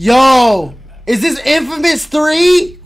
Yo, is this Infamous 3?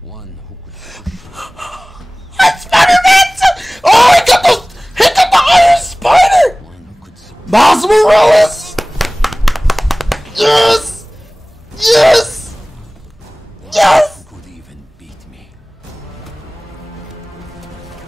One who could Spider-Man! Oh, he got the, he got the Iron Spider! one who could survive. Miles Morales! Yes! Yes! Yes! could even beat me.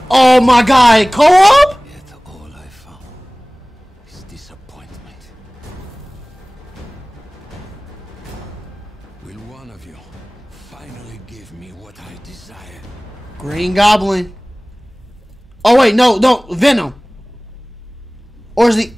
Oh my god, co-op? Yet all I found is disappointment. Will one of you finally give me what I desire? Green Goblin. Oh wait, no, no, Venom. Or is he?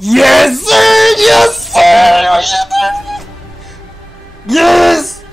Yes, sir. Yes, sir. Yes.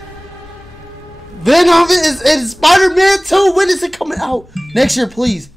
Venom is and Spider-Man 2. When is it coming out? Next year, please.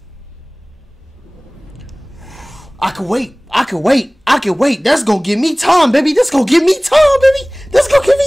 I can wait. I can wait. I can wait. That's gonna give me time, baby. That's gonna give me time, baby. That's gonna give.